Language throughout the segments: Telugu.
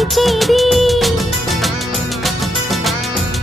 వచ్చేది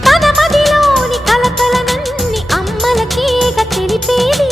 తన మదిలోని కలకలనన్ని అమ్మలకేగ తెలిపేది.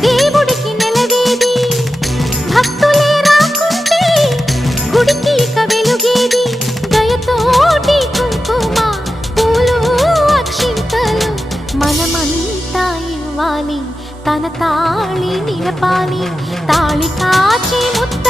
దేవుడికి నెలవేది. భక్తులే రాకుంటే గుడికి ఇక వెలుగేది. దయతోటి కుంకుమ పూలు అక్షింతలు మనమంతా ఇవ్వాలి. தன தாளி நிலப்பானி தாளி காட்சி முத்து